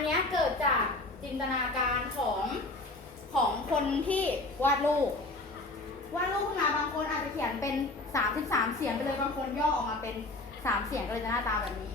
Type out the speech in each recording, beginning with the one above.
ันนี้เกิดจากจินตนาการของของคนที่วาดรูปวาดรูปมาบางคนอาจจะเขียนเป็น 33 เสียงไปเลยบางคนย่อออกมาเป็น 3 เสียงก็เลยจะหน้าตาแบบนี้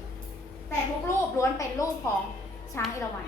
แต่ทุกรูปล้วนเป็นรูปของช้างเอราวัณ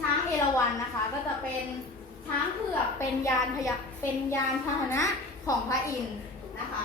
ช้างเอราวัณนะคะ ก็จะเป็นช้างเผือกเป็นยานพยัเป็นยานพาหนะของพระอินทร์นะคะ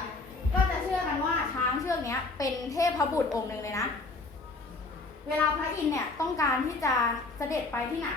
ก็จะเชื่อกันว่าช้างเชือกนี้เป็นเทพบุตรองค์หนึ่งเลยนะ เวลาพระอินทร์เนี่ยต้องการที่จะเสด็จไปที่ไหน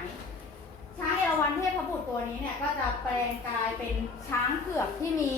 ช้างเอราวัณเทพบุตรตัวนี้เนี่ยก็จะแปลงกายเป็นช้างเผือกที่มี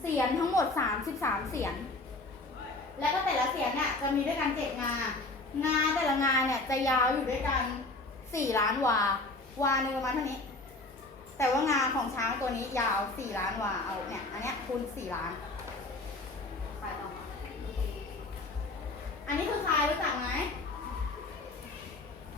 เสียนทั้งหมด 33 เสียน แล้วก็แต่ละเสียนเนี่ยจะมีด้วยกันเจ็ดงา งาแต่ละงาเนี่ยจะยาวอยู่ด้วยกัน 4 ล้านวา วาหนึ่งประมาณเท่านี้ แต่ว่างาของช้างตัวนี้ยาว 4 ล้านวา เอาเนี่ย อันเนี้ยคูณ 4 ล้านไปต่ออันนี้คือใครรู้จักไหม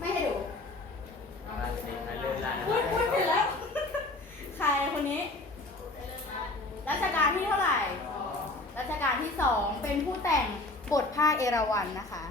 ไม่ให้ดูราชนีไทยเลิศลานะพูดพูดผิดแล้ว ใครคนนี้ รัชกาลที่เท่าไหร่ รัชกาลที่สองเป็นผู้แต่งบทภาคเอราวัณนะคะ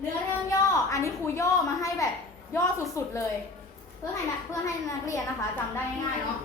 เนื้อเรื่องย่อ อันนี้ครูย่อมาให้แบบย่อสุดๆเลย เพื่อให้นะเพื่อให้นักเรียนนะคะจำได้ง่ายๆเนาะ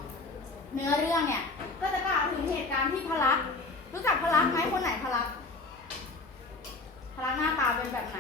เนื้อเรื่องเนี่ย ก็จะกล่าวถึงเหตุการณ์ที่พระลักษมณ์รู้จักพระลักษมณ์ไหมคนไหนพระลักษมณ์พระลักษมณ์หน้าตาเป็นแบบไหน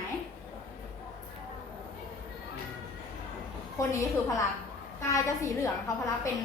นนี้คือพระลักษมณ์กายจะสีเหลืองเขาพระลักษมณ์เป็น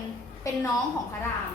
เป็นน้องของพระราม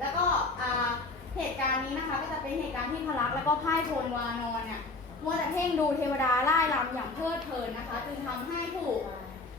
แล้วก็อ่าเหตุการณ์นี้นะคะ ก็จะเป็นเหตุการณ์ที่พระลักษมณ์แล้วก็พ่ายโทนวานอนเนี่ยมัวแต่เพ่งดูเทวดาไล่ลำอย่างเพลิดเพลินนะคะ จึงทำให้ถูก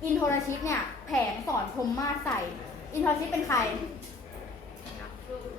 อินโทรชิตเนี่ยแผงสอนพรมมาใส่ อินโทรชิตเป็นใคร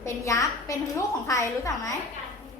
เป็นยักษ์เป็นลูกของใครรู้จักไหม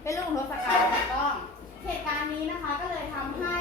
เป็นลูกของทศกัณฐ์ถูกต้องเหตุการณ์นี้นะคะก็เลยทำให้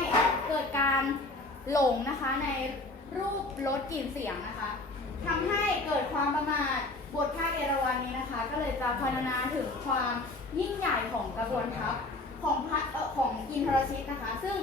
เกิดการหลงนะคะใน รูปลดกลิ่นเสียงนะคะทำให้เกิดความประมาทบทภาคเอราวัณนี้นะคะ ก็เลยจะพรรณนาถึงความยิ่งใหญ่ของกระบวนทัพของพระเอ่อของอินทรชิตนะคะ ซึ่ง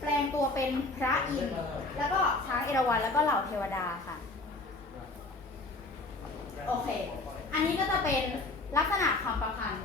แปลงตัวเป็นพระอินทร์แล้วก็ช้างเอราวัณแล้วก็เหล่าเทวดาค่ะ โอเค อันนี้ก็จะเป็นลักษณะคำประพันธ์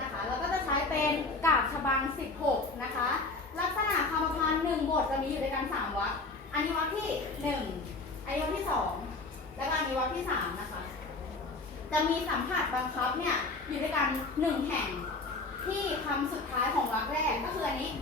นะคะ แล้วก็จะใช้เป็นกาบฉบัง 16 นะคะ ลักษณะคำประพันธ์หนึ่งบทจะมีอยู่ด้วยกันสามวรรค อันนี้วรรคที่หนึ่งอันนี้วรรคที่สองแล้วก็อันนี้วรรคที่สามนะคะ จะมีสัมผัส บังคับเนี่ยอยู่ด้วยกันหนึ่งแห่ง ที่คำสุดท้ายของวรรคแรกก็คืออันนี้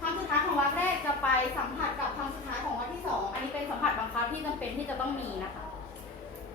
คำสุดท้ายของวรรคแรกจะไปสัมผัสกับคำสุดท้ายของวรรคที่สองอันนี้เป็นสัมผัสบังคับที่จำเป็นที่จะต้องมีนะคะ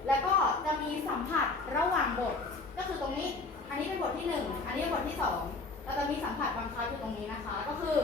แล้วก็จะมีสัมผัสระหว่างบทก็คือตรงนี้ อันนี้เป็นบทที่หนึ่งอันนี้เป็นบทที่สองแล้วจะมีสัมผัสบังคับอยู่ตรงนี้นะคะ ก็คือ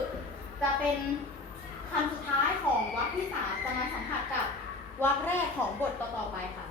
จะเป็นคำสุดท้ายของวรรคที่สามจะมาสัมผัสกับวรรคแรกของบทต่อๆไปค่ะ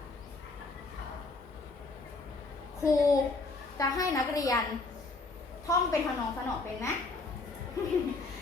ครูจะให้นักเรียน ท่องเป็นทนองสนอเป็นนะ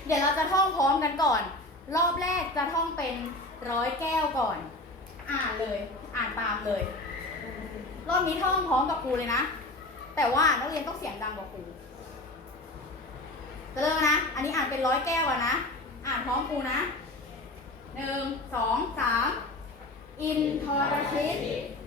เดี๋ยวเราจะท่องพร้อมกันก่อน รอบแรกจะท่องเป็นร้อยแก้วก่อน อ่านเลย อ่านตามเลย รอบนี้ท่องพร้อมกับครูเลยนะ แต่ว่านักเรียนต้องเสียงดังกว่าครูจะเริ่มนะ อันนี้อ่านเป็นร้อยแก้วอะนะ อ่านพร้อมครูนะหนึ่งสองสามอินทรชิต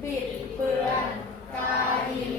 บิดเบือน กาดิน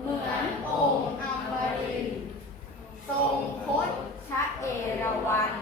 เหมือนองค์อมรินทร์ทรงคตชะเอราวัณ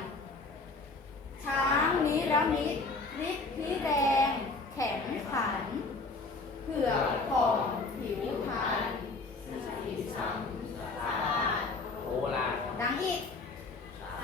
ช้างนิรมิตฤทธิ์พิแรง แข็งขัน เผือกผ่องผิวพรรณ โอลา ดังอีก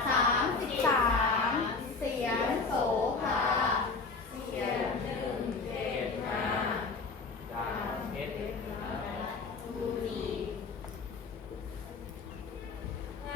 สามสิบสามเสียงโสภา เสียงหนึ่งเจ็ดห้า ดาเพชร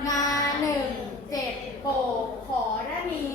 งาหนึ่งเจ็ดโปกขอระมี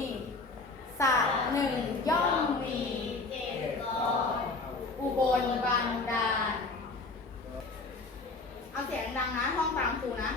สัตว์หนึ่งย่อมมีเจ็ดรอยอุบลบันดาล เอาเสียงดังนะห้องตามครูนะ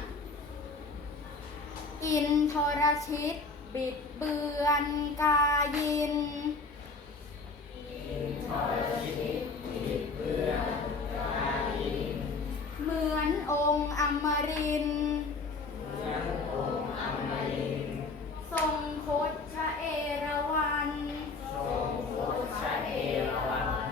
อิน ทรชิต บิดเบือนกายินเหมือนองค์อมรินทร์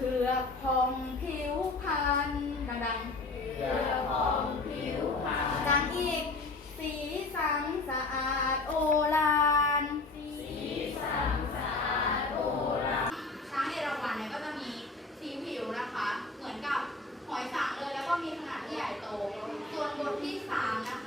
เผือกพองผิวพรรณดังๆ เพื่อพร้อมผิวพันดังอีก สีสังสะอาดโอรานสีสังสะอาดโอรานช้างเอราวัณเนี่ยก็จะมีสีผิวนะคะ เหมือนกับหอยสังเลยแล้วก็มีขนาดที่ใหญ่โต ส่วนบทที่สามนะคะ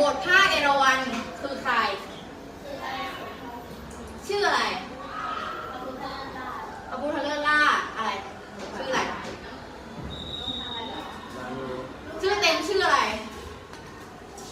บทภาคเอราวัณคือใคร ชื่ออะไรพระพุทธเลิศล่าชอะไร ชื่ออะไร ชื่อเต็มชื่ออะไร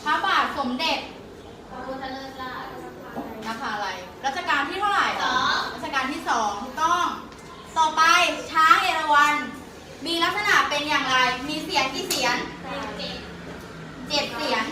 พระบาทสมเด็จนะคะอะไร รัชกาลที่เท่าไหร่สองรัชกาลที่สองถูกต้อง ต่อไปช้างเอราวัณมีลักษณะเป็นอย่างไร มีเสียงกี่เสียงเจ็ดเสียง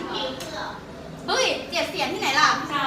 เฮ้ยเจ็ดเสียงที่ไหนล่ะช้า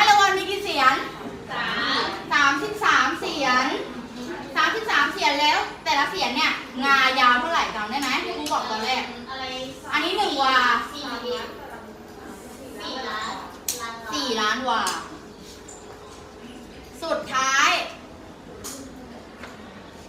งเอราวัณมีกี่เสียงสามสิบสามเสียงสามสิบสามเสียงแล้ว แต่ละเสียงเนี่ยงายาวเท่าไหร่จำได้ไหมที่ครูบอกตอนแรกอันนี้หนึ่งวาสี่ล้านวาสุดท้าย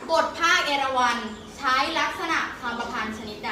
บทภาคเอราวัณใช้ลักษณะคำประพันธ์ชนิดใด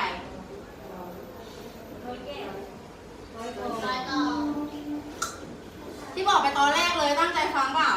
ที่บอกไปตอนแรกเลยตั้งใจฟังเปล่า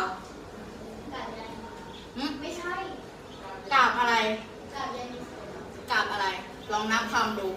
หึไม่ใช่กราบอะไรกับยันกราบอะไร ลองนับคำดู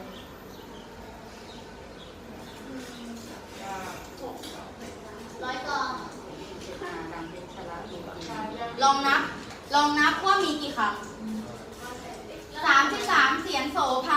ร้อยกองลองนับ ลองนับว่ามีกี่คำสามสิบสามเสียนโสภา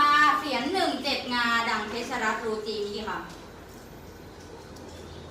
ชรรัตน์รูจีมีกี่คำ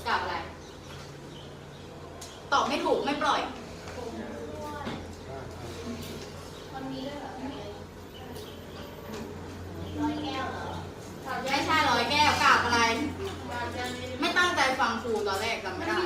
กับอะไร ตอบไม่ถูกไม่ปล่อยมันมีด้วยเหรอร้อยแก้วเหรอไม่ใช่ร้อยแก้วกราบอะไร ไม่ตั้งใจฟังครูตอนแรกจำไม่ได้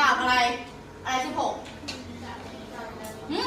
กราบอะไร อะไรสิบหกหึ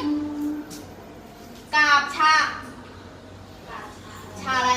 กราบชา ชาอะไร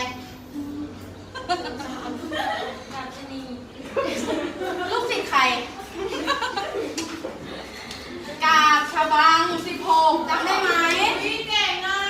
ลูกศิษย์ใคร กาบชาบังสิบหกจำได้ไหมพี่เก่งอะ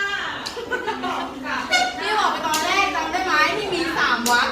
พี่บอกไปตอนแรกจำได้ไหมที่มีสามวรรค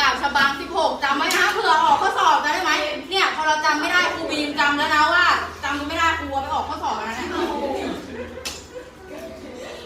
กาบชาบังสิบหกจำไว้นะเผื่อออกข้อสอบจำได้ไหมเนี่ยพอเราจำไม่ได้ครูบีมจำแล้วนะว่าจำไม่ได้ครูเอาไปออกข้อสอบแล้วนะ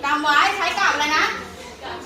จำไว้ใช้กาบอะไรนะ กาบ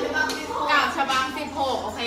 จะบังไม่พอกาบชบังสิบหกโอเค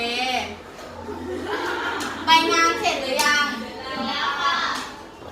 ใบงานเสร็จหรือยัง แล้วค่ะ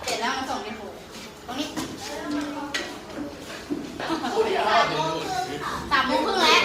เสร็จแล้วมาส่งให้ครูตรงนี้ สามโมงครึ่งค่ะ สามโมงครึ่งแล้ว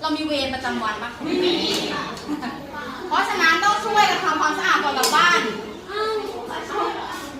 เรามีเวรประ จำวันปะไม่มี เพราะฉะนั้นต้องช่วยกันทำความสะอาดก่อนกลับบ้าน เ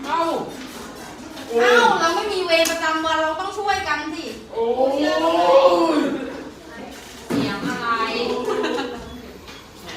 อ้าเอ้าเราไม่มีเวรประจำวันเราต้องช่วยกันสิ โอ้ยเสียงอะไร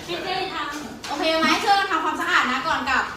ไม่ได้ทโอเคไหมช่วยกันทำความสะอาดนะก่อนกลับมีแต่เก็บ